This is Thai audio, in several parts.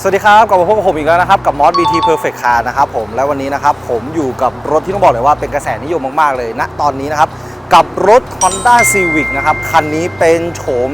สวัสดีครับกลับมาพบกับผมอีกแล้วนะครับ กับมอส BT Perfect Car นะครับผมและวันนี้นะครับ ผมอยู่กับรถที่ต้องบอกเลยว่าเป็นกระแสนิยมมาก ๆ เลยณตอนนี้นะครับ กับรถ Honda Civic นะครับ คันนี้เป็นโฉม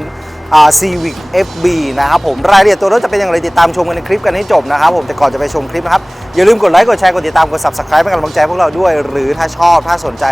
อ่า Civic FB นะครับผมรายละเอียดตัวรถจะเป็นอย่างไรติดตามชมกันในคลิปกันให้จบนะครับผมแต่ก่อนจะไปชมคลิปนะครับ อย่าลืมกดไลค์กดแชร์กดติดตามกด Subscribe เป็นกำลังใจพวกเราด้วย หรือถ้าชอบถ้าสนใจ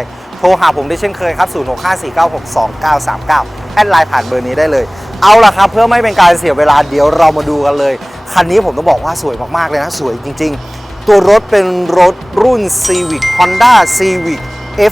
ทรหาผมได้เช่นเคยครับ 0654962939 แอดไลน์ผ่านเบอร์นี้ได้เลย เอาล่ะครับ เพื่อไม่เป็นการเสียเวลาเดี๋ยวเรามาดูกันเลย คันนี้ผมต้องบอกว่าสวยมากๆเลยนะ สวยจริง ๆ ตัวรถเป็นรถรุ่น Civic Honda Civic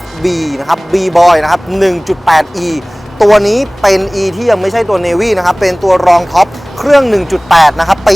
FB นะครับ B-Boy นะครับ 1.8e ตัวนี้เป็น E ที่ยังไม่ใช่ตัว Navy นะครับ เป็นตัวรองท็อปเครื่อง 1.8 นะครับ ปี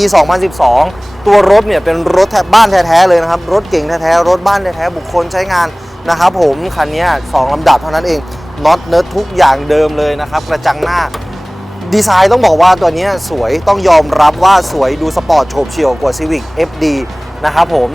2012 ตัวรถเนี่ยเป็นรถแทบบ้านแท้ ๆ เลยนะครับ รถเก่งแท้ ๆ รถบ้านแท้ ๆ บุคคลใช้งาน นะครับผมคันนี้สองลำดับเท่านั้นเองน็อตเนิร์ดทุกอย่างเดิมเลยนะครับ กระจังหน้า ดีไซน์ต้องบอกว่าตัวนี้สวยต้องยอมรับว่าสวยดูสปอร์ตโฉบเฉี่ยวกว่า Civic FD นะครับผม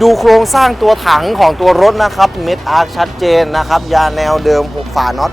ดูโครงสร้างตัวถังของตัวรถนะครับเม็ดอาร์คชัดเจนนะครับยาแนวเดิมฝาน็อต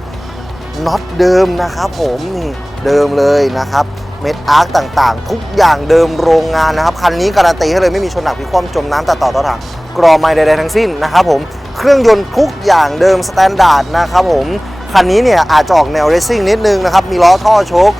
น็อตเดิมนะครับผมนี่เดิมเลยนะครับเม็ดอาร์คต่างๆ ทุกอย่างเดิมโรงงานนะครับ คันนี้การันตีให้เลยไม่มีชนหนักพิคว่ำจมน้ำตัดต่อต่อถังกรอไม่ใดๆทั้งสิ้นนะครับผม เครื่องยนต์ทุกอย่างเดิมสแตนดาร์ดนะครับผมคันนี้เนี่ยอาจจะออกแนวเรซซิ่งนิดนึงนะครับ มีล้อท่อโชค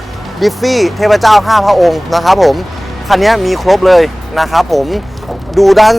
ดิฟฟี่เทพเจ้า 5 พระองค์นะครับผม คันนี้มีครบเลยนะครับผมดูด้าน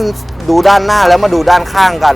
ดูด้านหน้าแล้วมาดูด้านข้างกัน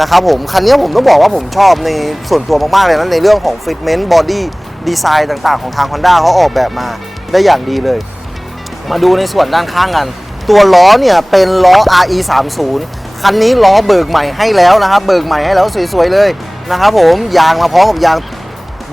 นะครับผม คันนี้ผมต้องบอกว่าผมชอบในส่วนตัวมากๆเลยนะในเรื่องของฟิตเมนต์บอดี้ดีไซน์ต่างๆ ของทาง Honda เขาออกแบบมาได้อย่างดีเลย มาดูในส่วนด้านข้างกัน ตัวล้อเนี่ยเป็นล้อ RE 3 0 คันนี้ล้อเบิกใหม่ให้แล้วนะครับ เบิกใหม่ให้แล้วสวยๆเลยนะครับผมยางมาพร้อมกับยาง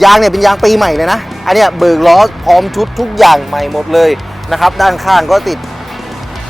ยางเนี่ยเป็นยางปีใหม่เลยนะ อันเนี้ยเบิกล้อพร้อมชุดทุกอย่างใหม่หมดเลยนะครับ ด้านข้างก็ติด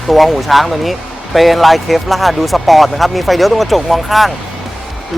ตัวหูช้างตัวนี้ เป็นลายเคฟล่าดูสปอร์ตนะครับ มีไฟเลี้ยวตรงกระจกมองข้าง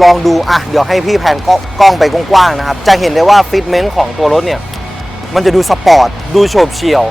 ลองดูอะเดี๋ยวให้พี่แผนกกล้องไปกว้างๆนะครับ จะเห็นได้ว่าฟิตเมนต์ของตัวรถเนี่ย มันจะดูสปอร์ต ดูโฉบเฉี่ยว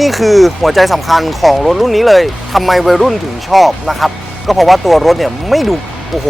นี่คือหัวใจสำคัญของรถรุ่นนี้เลยทำไมวัยรุ่นถึงชอบนะครับ ก็เพราะว่าตัวรถเนี่ยไม่ดูโอ้โห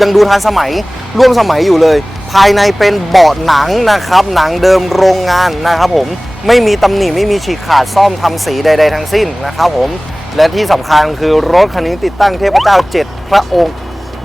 ยังดูทันสมัยร่วมสมัยอยู่เลย ภายในเป็นเบาะหนังนะครับ หนังเดิมโรงงานนะครับผมไม่มีตำหนิไม่มีฉีกขาดซ่อมทำสีใด ๆ ทั้งสิ้นนะครับผมและที่สำคัญคือรถคันนี้ติดตั้งเทพเจ้า 7 พระองค์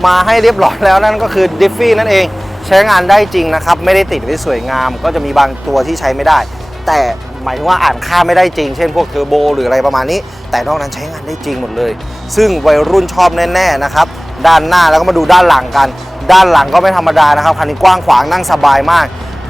มาให้เรียบร้อยแล้วนั่นก็คือดิฟฟี่นั่นเองใช้งานได้จริงนะครับ ไม่ได้ติดไว้สวยงาม ก็จะมีบางตัวที่ใช้ไม่ได้ แต่ หมายถึงว่าอ่านค่าไม่ได้จริง เช่นพวกเทอร์โบหรืออะไรประมาณนี้ แต่นอกนั้นใช้งานได้จริงหมดเลย ซึ่งวัยรุ่นชอบแน่ๆนะครับ ด้านหน้าแล้วก็มาดูด้านหลังกัน ด้านหลังก็ไม่ธรรมดานะครับ คันนี้กว้างขวางนั่งสบายมาก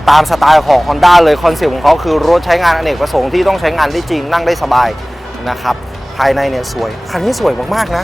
ตามสไตล์ของ Honda เลยคอนเซ็ปต์ของเขาคือรถใช้งานอเนกประสงค์ที่ต้องใช้งานได้จริงนั่งได้สบายนะครับภายในเนี่ยสวย คันนี้สวยมากๆนะ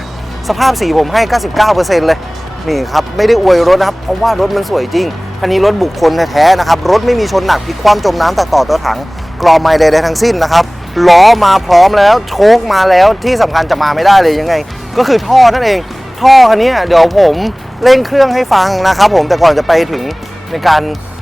สภาพสีผมให้ 99%เลย นี่ครับ ไม่ได้อวยรถนะครับ เพราะว่ารถมันสวยจริง คันนี้รถบุคคลแท้ๆนะครับ รถไม่มีชนหนักพลิกคว่ำจมน้ำตัดต่อตัวถัง กรอไม่ใดๆทั้งสิ้นนะครับล้อมาพร้อมแล้วโชคมาแล้วที่สำคัญจะมาไม่ได้เลยยังไง ก็คือท่อนั่นเอง ท่อคันนี้เดี๋ยวผมเร่งเครื่องให้ฟังนะครับผมแต่ก่อนจะไปถึงในการ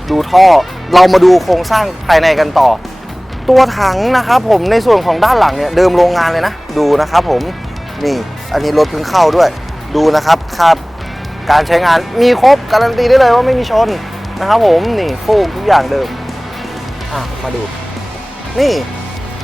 ดูท่อเรามาดูโครงสร้างภายในกันต่อ ตัวถังนะครับผมในส่วนของด้านหลังเนี่ยเดิมโรงงานเลยนะ ดูนะครับผมนี่อันนี้รถเพิ่งเข้าด้วย ดูนะครับครับการใช้งานมีครบการันตีได้เลยว่าไม่มีชนนะครับผมนี่ฟูกทุกอย่างเดิมอะมาดู นี่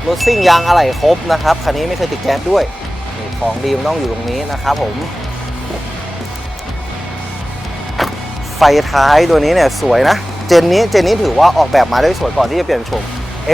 รถซิ่งยางอะไหล่ครบนะครับ คันนี้ไม่เคยติดแก๊สด้วยนี่ของดีมนต้องอยู่ตรงนี้นะครับผม ไฟท้ายตัวนี้เนี่ยสวยนะ เจนนี้เจนนี้ถือว่าออกแบบมาได้สวยก่อนที่จะเปลี่ยนโฉม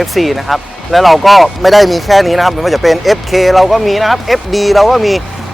FC นะครับ แล้วเราก็ไม่ได้มีแค่นี้นะครับไม่ว่าจะเป็น FK เราก็มีนะครับ FD เราก็มี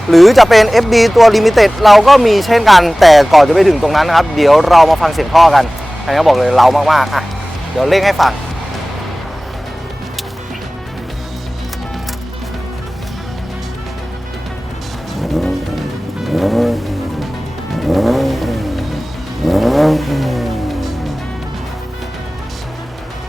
หรือจะเป็น FD ตัว Limited เราก็มีเช่นกัน แต่ก่อนจะไปถึงตรงนั้นนะครับ เดี๋ยวเรามาฟังเสียงท่อกันอันนี้บอกเลยเรามากๆอะเดี๋ยวเร่งให้ฟัง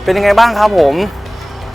เป็นยังไงบ้างครับผม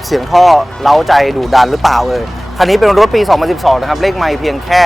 เสียงท่อเล้าใจดุดันหรือเปล่าเลยคันนี้เป็นรถปี 2012 นะครับ เลขไม่เพียงแค่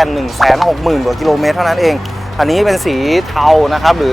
160,000กว่ากิโลเมตรเท่านั้นเอง คันนี้เป็นสีเทานะครับ หรือ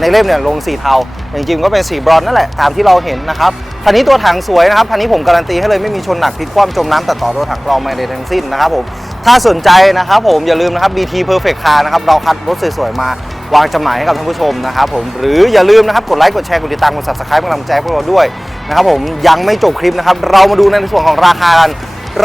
ในเล่มเนี่ยลงสีเทาแต่จริงๆ ก็เป็นสีบรอนซ์นั่นแหละ ตามที่เราเห็นนะครับ คันนี้ตัวถังสวยนะครับ คันนี้ผมการันตีให้เลยไม่มีชนหนักพลิกคว่ำจมน้ำตัดต่อตัวถังกรองไม่ใดทั้งสิ้นนะครับผม ถ้าสนใจนะครับผมอย่าลืมนะครับ BT Perfect Car นะครับ เราคัดรถสวยๆมา วางจำหน่ายให้กับท่านผู้ชมนะครับผมหรืออย่าลืมนะครับกดไลค์กดแชร์กดติดตามกด subscribe เป็นกำลังใจให้พวกเราด้วยนะครับผมยังไม่จบคลิปนะครับเรามาดูในส่วนของราคากัน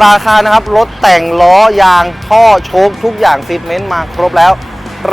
ราคานะครับรถแต่งล้อยางท่อโชคทุกอย่างฟิตเมนต์มาครบแล้ว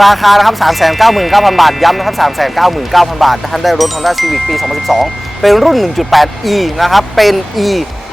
ราคานะครับ399,000 บาท ย้ำนะครับ399,000 บาทท่านได้รถ Honda Civic ปี 2012 เป็นรุ่น 1.8e นะครับเป็น e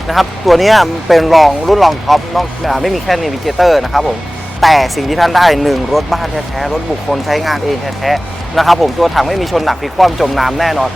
นะครับตัวนี้เป็นรองรุ่นรองท็อปนอกไม่มีแค่ Navigator นะครับผม แต่สิ่งที่ท่านได้ 1 รถบ้านแท้ๆ รถบุคคลใช้งานเองแท้ๆนะครับผมตัวถังไม่มีชนหนักพลิกคว่ำจมน้ำแน่นอน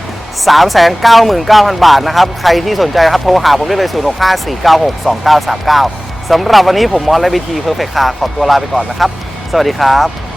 399,000 บาทนะครับ ใครที่สนใจครับโทรหาผมได้เลย 0654962939สำหรับวันนี้ผมมอสและบีทีเพอร์เฟคคาขอตัวลาไปก่อนนะครับ สวัสดีครับ